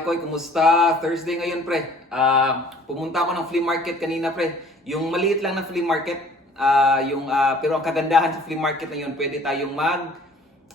pare ko, kumusta? Thursday ngayon, pre. Ah, pumunta ako ng flea market kanina, pre. Yung maliit lang na flea market, ah, yung ah, pero ang kagandahan sa flea market na yun, pwede tayong mag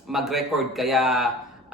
mag-record kaya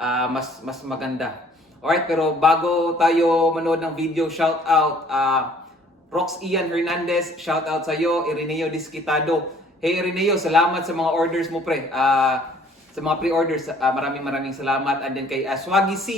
ah, mas mas maganda. Alright, pero bago tayo manood ng video, shout out ah, Rox Ian Hernandez, shout out sa iyo, Ireneo Disquitado. Hey Ireneo, salamat sa mga orders mo pre. Ah, sa mga pre-orders, ah, maraming maraming salamat. And then kay ah, Swaggy C,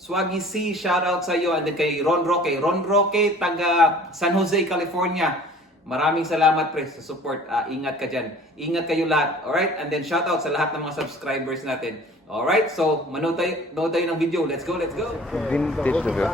Swaggy C, shout out sa iyo. And then kay Ron Roque, Ron Roque, taga San Jose, California. Maraming salamat pre sa support. Ah, ingat ka dyan. Ingat kayo lahat. Alright? And then shout out sa lahat ng mga subscribers natin. Alright? So, manood tayo, manood tayo ng video. Let's go, let's go! Vintage na ba?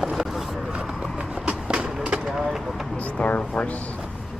Star Wars.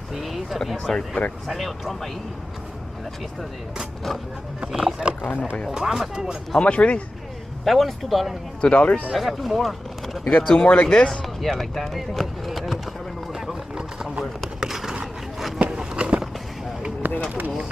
También. Star Trek? Sale Trump ahí. How much were these? That one is two dollars. Two dollars? I got two more. You got two more like this? Yeah, like that. I think somewhere. Uh, they got two more.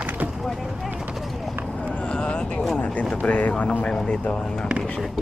Ah, tingnan natin to pre kung anong mayroon dito ng t-shirt.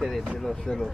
Este, de, de los. De los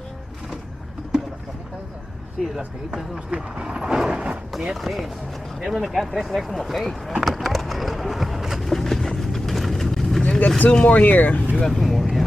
Sí, de las cajitas de los que. Tenía tres. Ya me quedan tres, trae como seis. We got two more here. You got two more, yeah.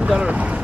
Two dollars.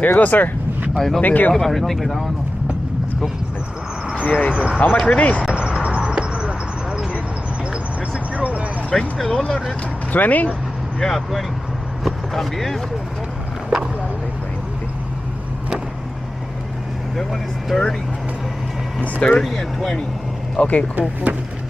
Here you go, sir. Ahí no Thank you. daban, ahí no me daban, no. Let's go. Let's go. GI. How much were these? 20 dólares. 20? Yeah, 20. También. That one is 30. It's 30 30. and 20. Okay, cool, cool.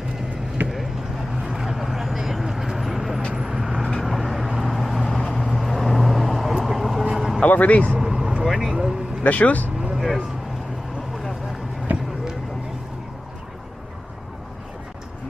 How about for these? 20? The shoes? Yes.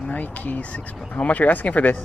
Nike six. How much are you asking for this?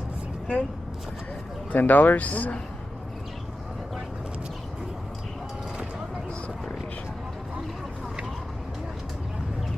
Ten dollars. Mm-hmm. Separation.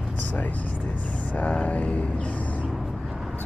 What size is this? Size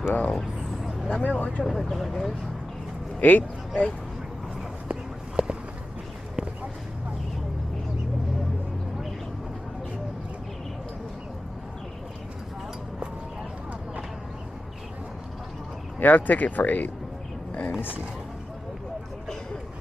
twelve. Dame ocho de que lo. Eight. Yeah, I'll take it for eight. Let me see.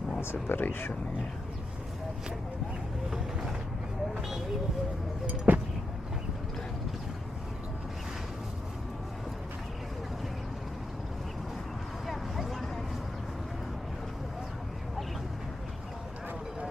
No separation here.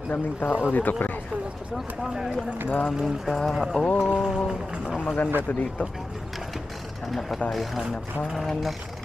Daming tao dito, pre. Daming tao. Mga maganda to dito. Hanap pa tayo, hanap, hanap.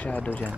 Masyado dyan.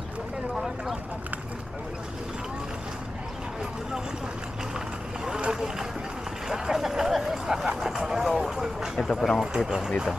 Ito parang okay to dito.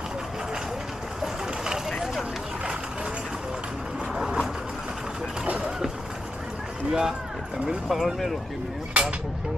Ya, en pagarme lo que me pagan por.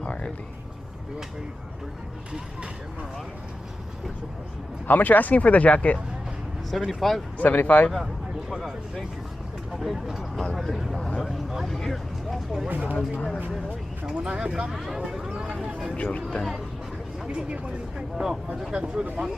Harley. How much you asking for the jacket? 75? 75? Thank you. And when I have comments, I'll let you know. Jordan. No, I just got through the box.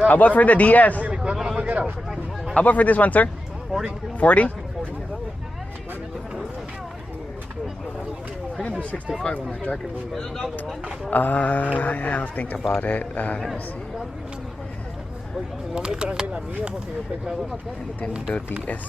How about for the DS? ¿Cuánto no me queda? How about for this one, sir? 40. 40? 40, yeah. I can do 65 on that jacket. bro. Uh, yeah, I'll think about it. Uh, let me see. Nintendo DS.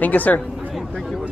Thank you, sir. Thank you.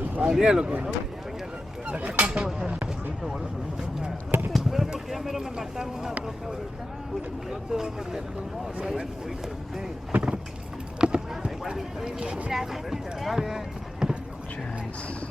Ariel, lo que. Chance.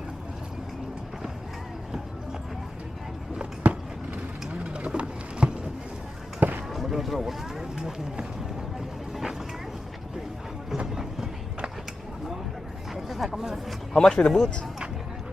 How much for the boots?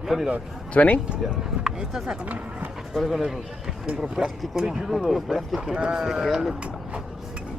Twenty dollars. 20? ¿Cuáles son esos? Compro plástico, ¿no? Compro plástico.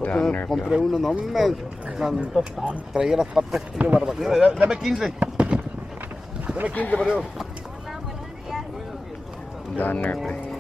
Downer, compré uno, no me traía las patas kilo barbacoa. Dame 15. Dame 15, por Dios. Donner, pre.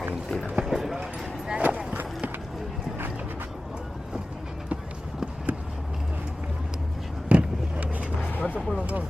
20 lang. ¿Cuánto por los dos?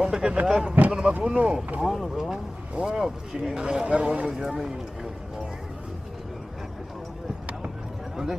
Hombre, que me estás comprando nomás uno. No, los dos. Oh, chingada, cargo algo ya me... ¿Dónde?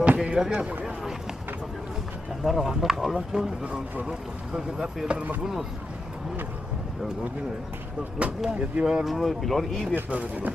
Ok, gracias. Anda robando solo, chulo. ¿Por qué estás pidiendo nomás unos? Ya te iba a dar uno de pilón y 10 pesos de pilón.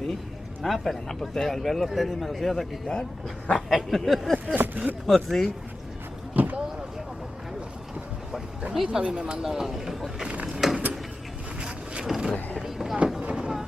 Sí. Ah, pero no, pues te- al ver los tenis me los ibas a quitar. pues sí. Sí, Javi me manda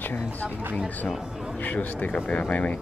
Chance evening so she'll stick up here maybe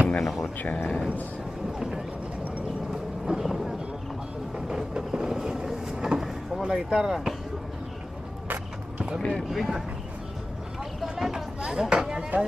England a chance. Como la guitarra. Dame 30 ¿Eh? ¿Está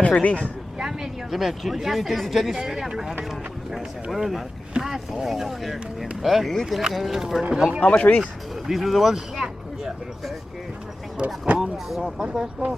much for these? Ya me dio. Dime, chi- Ya chi- se chi- los Chinese. quité de la mano. Ah, sí, tengo ¿Eh? Sí, tiene que haber How, how much for these? These are the ones? Ya. Los cons. ¿Cuánto es esto?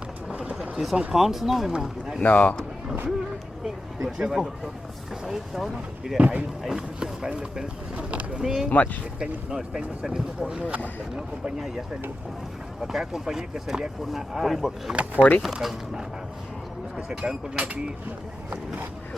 Sí, son cons, ¿no? no? No. Mire, hay, hay muchos planes de prensa. Sí. How much? Este no, este año salió por la misma compañía, ya salió. Para cada compañía que salía con una A, 40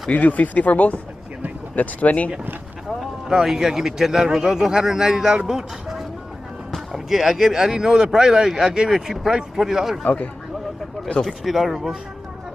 you do 50 for both? haciendo ahí como- That's 20? No, you gotta give me ten dollars for those hundred ninety dollar boots. I gave, I gave, I didn't know the price. I, I gave you a cheap price, twenty dollars. Okay. That's So- sixty dollars both.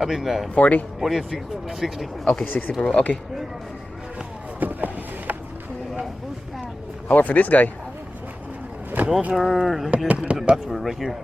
I mean, uh, 40? forty and six- sixty. Okay, 60 for both. Okay. How about for this guy? Those are here's the box right here.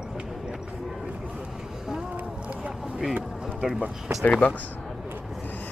Hey, thirty bucks. It's 30 bucks.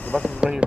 The box is right here.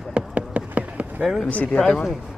Very Let me see the other pricing. one.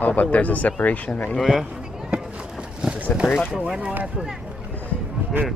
Oh, but there's a separation right here. Oh yeah. The separation. Here.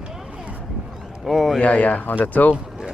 Oh Yeah, yeah, yeah. on the toe. Yeah.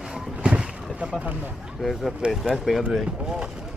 There's a place. That's pegando de ahí.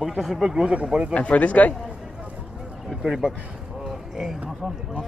And for this guy? 30 bucks. No son, no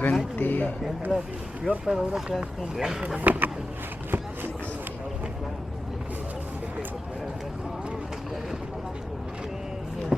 20. Que es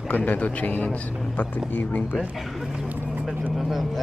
Contento chains, pato y winkle.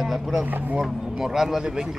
La pura morral vale 20.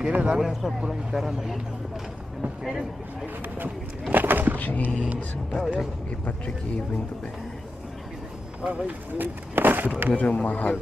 chains. Patrick, Patrick Ewing tuh be. Sulit na mahal.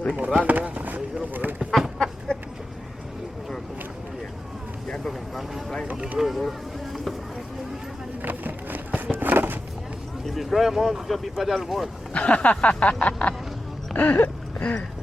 If you try it's gonna be better.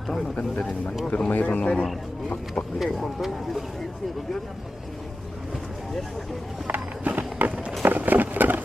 Ito maganda rin man. Pero mayroon ng mga pakpak dito.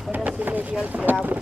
Ahora sí le dio el clavo.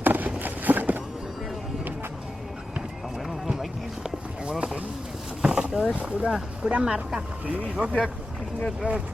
Están buenos, son Nikes. Están buenos tenis. Todo es pura. Pura marca. Sí, no sé, aquí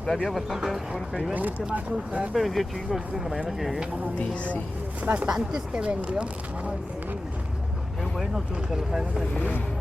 daría bastante bueno que ¿Y vendiste más fruta? Siempre vendió chingos en la mañana que llegué. DC. Bastantes que vendió. Qué bueno tú que lo traigas seguido.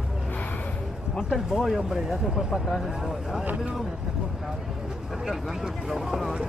Ponte el boy, hombre, ya se fue para atrás el boy. Ah, Ay, ya se cortado. Está cargando el trabajo a la noche.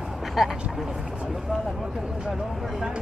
Salió toda la noche, pues, al hombre, ¿verdad?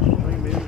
Nueve y medio.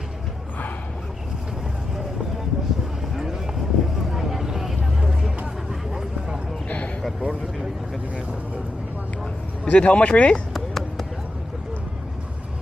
Catorce, sí, casi me- You said how much for these?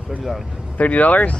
Thirty dollars. Thirty dollars.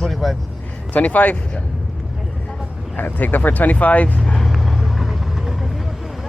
Twenty-five. Take that for twenty-five.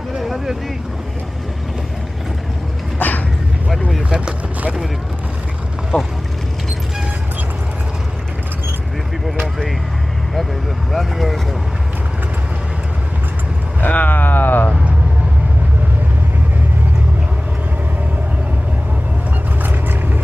Mira, gracias a ti. What do you cut? What you Oh, These people don't say nothing, just running over the ah.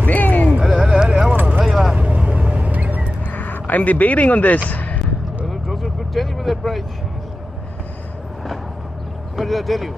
Dang. I'm debating on this. Are with that price. What did I tell you?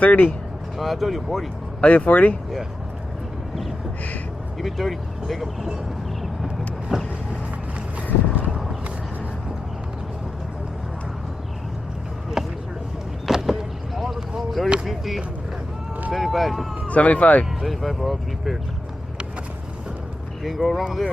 Thirty. No, I told you 40. Are you forty? Yeah. Give me 30. Take them. Thirty, fifty, seventy-five. Seventy-five. Seventy-five for all three pairs. Can't go wrong there.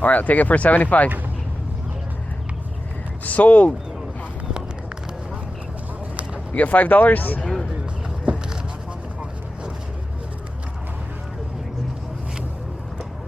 All right, I'll take it for seventy-five. Sold. You get five dollars.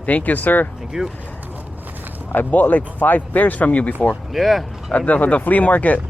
Thank you, sir. Thank you. I bought like five pairs from you before Yeah. At the, the flea market.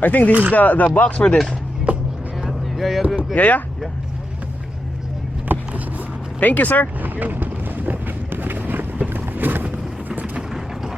I think this is the, the box for this. Yeah, yeah. Yeah, yeah? Yeah. Thank you, sir. Thank you.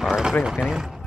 Alright, pre, okay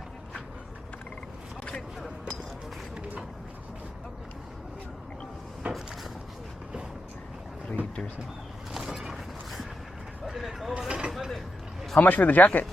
How much for the jacket?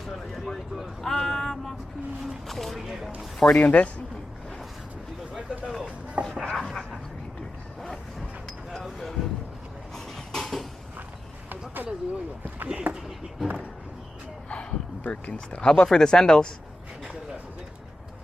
Um, 40. 40 on this? Birkenstock. How about for the sandals?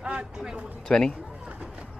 Uh, 20. 20?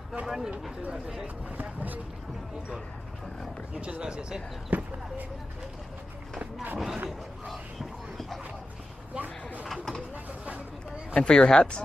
The running. And for your prices.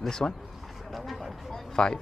This one? Five.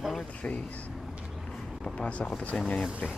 North Face. Papasa ko to sa inyo yung pre.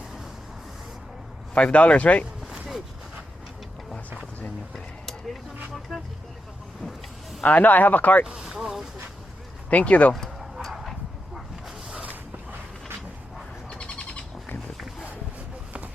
Five dollars, right? Papasa ko to sa inyo pre. Ah, no, I have a cart. Thank you though. Okay.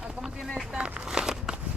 Ah, ¿Cómo tiene esta?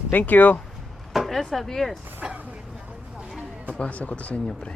Thank you. Esa 10. Papasa ko to sa inyo, pre.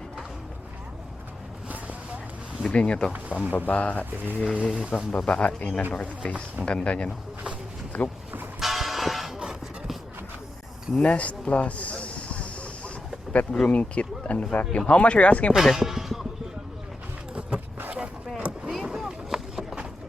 Bilhin nyo to. Pambabae. Pambabae na North Face. Ang ganda niya, no? Go. Nest Plus Pet Grooming Kit and Vacuum. How much are you asking for this?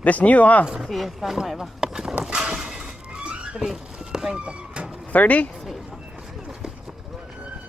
This new, huh? Sí, está nueva. 3, 30. 30?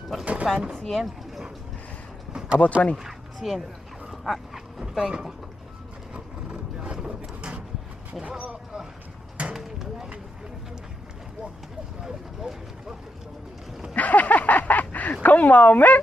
Porque está 100. How about 20? 100. Ah, 30. Mira. Come on, man.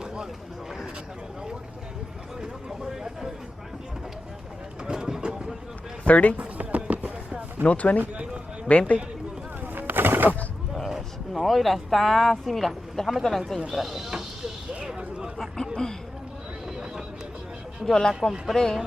Thirty? No twenty? Veinte? No, mira, está así, mira. Déjame te la enseño, espérate. Yo la compré.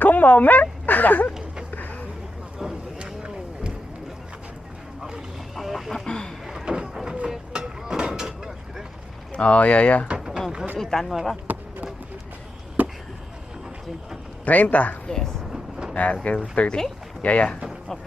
Come on, man. Mira. Oh, ya, ya. Uh-huh. Nueva. Sí. ¿30? Yes. Ah, 30. ¿Sí? Ya, ya. Ok.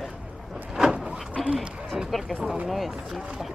Sí, porque está nuevecita.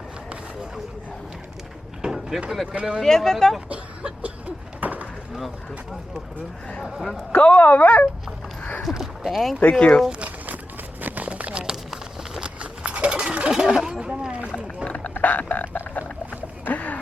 Déjale, No. ¿Cómo. Thank, Thank you.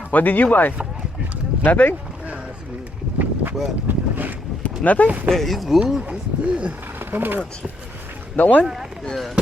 What did you buy? Nothing? What? Nothing? Yeah, it's good. It's good. How much? That one? Yeah.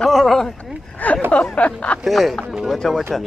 100. Hey, watch out, watch out.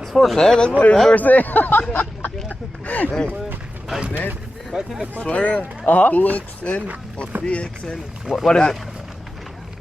It's for sale. That's what It's for sale. Hey, I net sweater Uh-huh. 2XL or 3XL. What, what is it?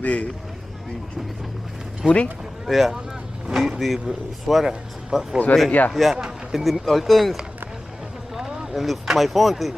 The, Hoodie? yeah, the the sweater for Sweater, me. yeah. yeah. In the en, en the, my phone, the,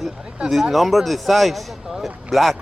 the number, the size, black.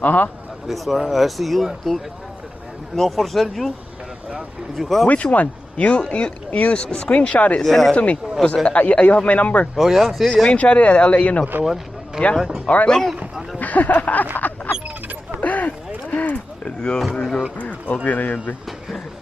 Uh-huh. The sweater. I see you. To, no for sale, you. You have? Which one? You you you screenshot it. Send Yeah, it to me. Because okay. you have my number. Oh yeah, see, yeah. It and I'll let you know. One. Yeah? Alright. Alright, man. let's go, let's go. Okay na yun, be.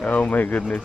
Oh my goodness.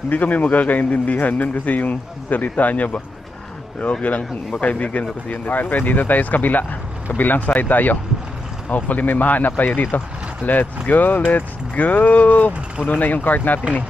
Hindi kami magkakaintindihan nun kasi yung salita niya ba. Pero okay lang, makaibigan ko kasi yun. Alright, pre, dito tayo sa kabila. Kabilang side tayo. Hopefully may mahanap tayo dito. Let's go, let's go. Puno na yung cart natin eh.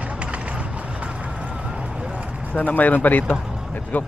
Sana mayroon pa dito. Let's go.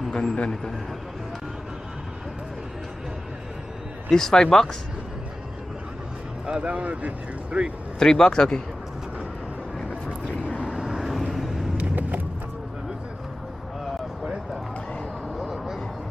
Ang ganda nito. This five bucks? Uh, that one would be two, three. Three bucks? Okay.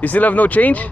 You still have no change?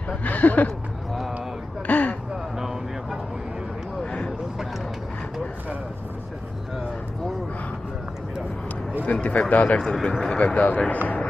$25 to bring $25.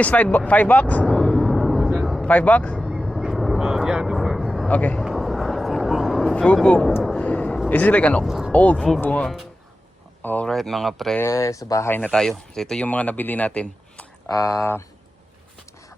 This is five, five bucks? Five bucks? Uh, yeah, do five. Okay. Fubu. Is it like an old Fubu, huh? Alright mga pre, sa bahay na tayo. So ito yung mga nabili natin. Ah...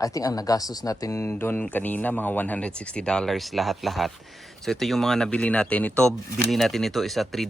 I think ang nagastos natin doon kanina mga $160 lahat-lahat. So ito yung mga nabili natin. Ito bili natin ito is at $3.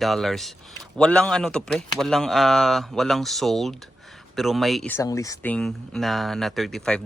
Walang ano to pre, walang ah, walang sold pero may isang listing na na $35.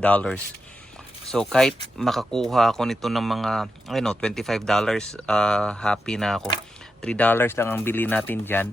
So kahit makakuha ako nito ng mga I know, $25 ah, happy na ako. $3 lang ang bili natin diyan.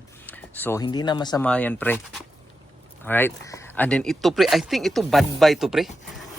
So hindi na masama yan pre. Alright. And then ito pre, I think ito bad buy to pre.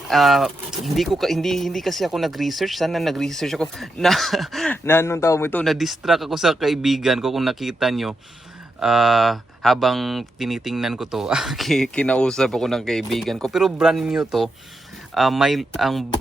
Ah, hindi ko ka, hindi hindi kasi ako nag-research. Sana nag-research ako na na anong tawag mo ito, na distract ako sa kaibigan ko kung nakita nyo. Ah, habang tinitingnan ko to, ki- kinausap ako ng kaibigan ko. Pero brand new to. Ah, may ang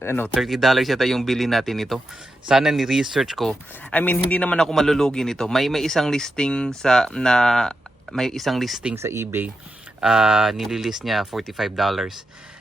ano, $30 yata yung bili natin nito. Sana ni research ko. I mean, hindi naman ako malulugi nito. May may isang listing sa na may isang listing sa eBay. Ah, nililist niya $45.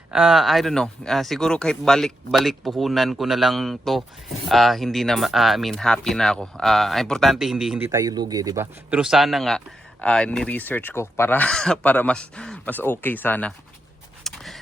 Ah, I don't know. Ah, siguro kahit balik balik puhunan ko na lang to, ah, hindi na ah, I mean happy na ako. Ang importante hindi hindi tayo lugi, 'di ba? Pero sana nga ah, ni-research ko para para mas mas okay sana.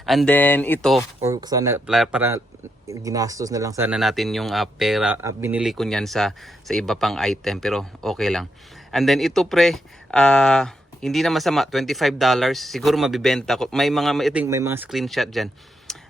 And then ito or sana para, ginastos na lang sana natin yung ah, pera ah, binili ko niyan sa sa iba pang item pero okay lang. And then ito pre ah, hindi na masama $25 siguro mabibenta ko. May mga I think may mga screenshot diyan.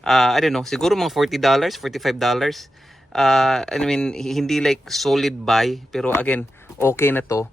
Ah, I don't know, siguro mga $40, $45. Ah, I mean hindi like solid buy pero again okay na to.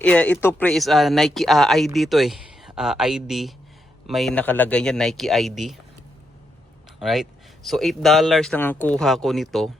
Yeah, ito pre is ah, Nike ah, ID to eh. Ah, ID may nakalagay yan Nike ID. Alright? So $8 lang ang kuha ko nito.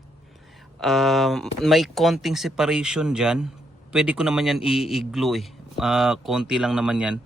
Um, may konting separation dyan. Pwede ko naman yan i-glue eh. Ah, konti lang naman yan.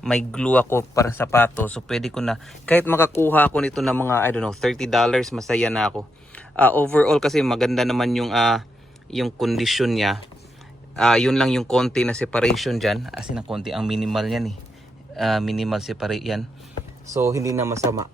may glue ako para sapato. So pwede ko na kahit makakuha ako nito ng mga I don't know, 30 dollars masaya na ako. Ah, overall kasi maganda naman yung ah yung condition niya. Ah, yun lang yung konti na separation diyan. As in konti ang minimal niyan eh. Ah, minimal separate yan. So hindi na masama.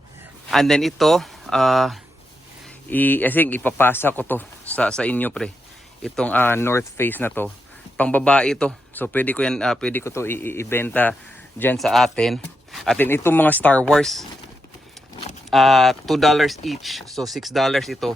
And then ito ah i I think ipapasa ko to sa sa inyo pre. Itong ah, north face na to. Pang babae ito. So pwede ko yan ah, pwede ko to i- i- ibenta diyan sa atin. Atin itong mga Star Wars ah $2 each. So $6 ito.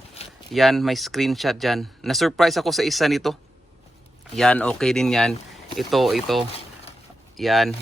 Yan may screenshot diyan. Na-surprise ako sa isa nito. Yan okay din yan. Ito ito. Yan.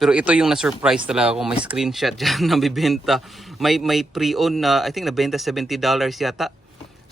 Pero ito yung na-surprise talaga ako. May screenshot dyan na bibenta. May, may pre-owned na, I think nabenta $70 yata.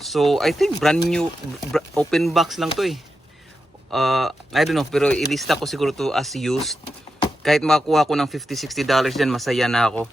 So, I think brand new, open box lang to eh. Uh, I don't know, pero ilista ko siguro to as used. Kahit makakuha ko ng $50-60 dyan, masaya na ako.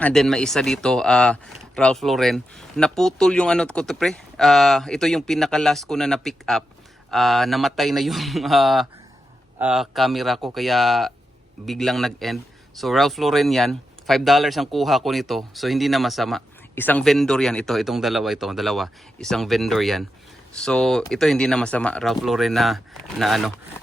And then may isa dito, ah Ralph Lauren. Naputol yung ano ko to pre. Ah, ito yung pinaka-last ko na na-pick up. Ah, namatay na yung ah, ah, camera ko kaya biglang nag-end. So Ralph Lauren yan. $5 ang kuha ko nito. So hindi na masama. Isang vendor yan. Ito, itong dalawa ito. Dalawa. Isang vendor yan. So ito hindi na masama. Ralph Lauren na, na ano.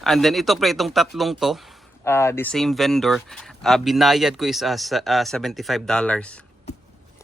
And then ito pre, itong tatlong to. ah, the same vendor. ah, binayad ko is sa- ah, $75.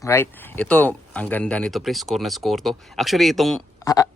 Right? Ito, ang ganda nito pre, score na score to. Actually, itong ah,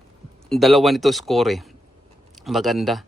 dalawa nito score eh. Maganda.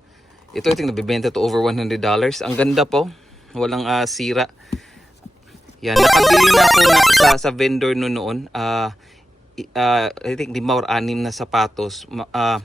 Ito, I think nabibenta to over $100. Ang ganda po. Walang ah, sira. Yan, nakabili na ako na, sa, sa vendor no noon. Ah, ah, I think lima or anim na sapatos. Ah,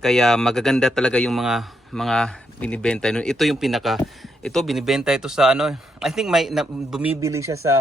kaya magaganda talaga yung mga mga binibenta nun. Ito yung pinaka ito binibenta ito sa ano, I think may na, bumibili siya sa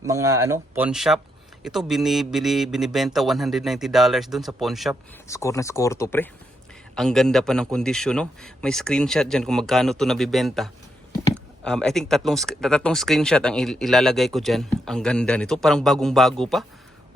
mga ano, pawn shop. Ito binibili binibenta $190 doon sa pawn shop. Score na score to pre. Ang ganda pa ng kondisyon no. May screenshot diyan kung magkano to nabibenta. Um, I think tatlong tatlong screenshot ang il- ilalagay ko diyan. Ang ganda nito, parang bagong-bago pa.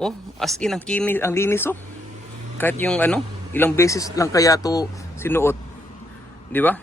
Oh, as in ang kinis, ang linis oh. Kahit yung ano, ilang beses lang kaya to sinuot. 'Di ba?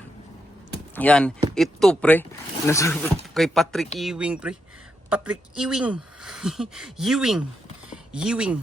Yan, ito pre. Nasa kay Patrick Ewing pre. Patrick Ewing. Ewing. Ewing.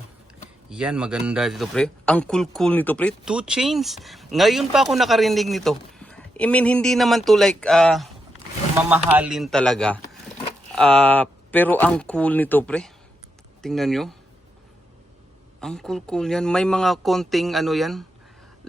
Yan, maganda dito pre. Ang cool-cool nito pre. Two chains. Ngayon pa ako nakarinig nito. I mean, hindi naman to like ah mamahalin talaga. Ah, pero ang cool nito pre. Tingnan nyo. Ang cool-cool yan. May mga konting ano yan.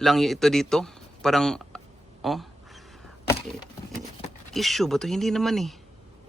Lang ito dito. Parang, oh. Issue ba to? Hindi naman eh.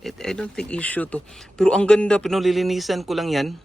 I don't think issue to. Pero ang ganda, pinulilinisan ko lang yan.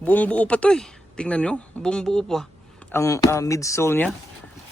Buong buo pa to eh. Tingnan nyo. Buong buo pa. Ang ah, midsole niya.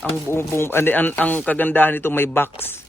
Ang buong buong, ang, ang, ang kagandahan nito may box.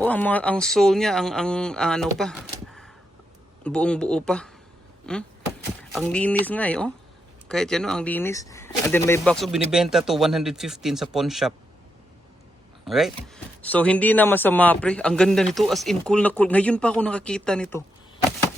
Oh, ang ang sole niya, ang, ang, ang ano pa. Buong buo pa. Hmm? Ang linis nga eh, oh. Kahit yan, oh, ang linis. And then may box, oh, binibenta to 115 sa pawn shop. Right? So, hindi na masama, pre. Ang ganda nito. As in, cool na cool. Ngayon pa ako nakakita nito.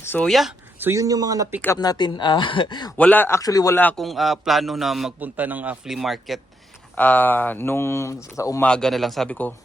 So, yeah. So, yun yung mga na-pick up natin. Ah, wala, actually, wala akong ah, plano na magpunta ng ah, flea market. Ah, nung sa umaga na lang, sabi ko,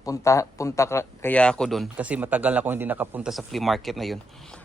punta, punta ka, kaya ako doon. Kasi matagal na ako hindi nakapunta sa flea market na yun.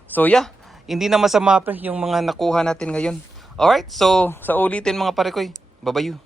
So, yeah. Hindi na masama, pre, yung mga nakuha natin ngayon. Alright, so, sa ulitin mga pare ko, babayu.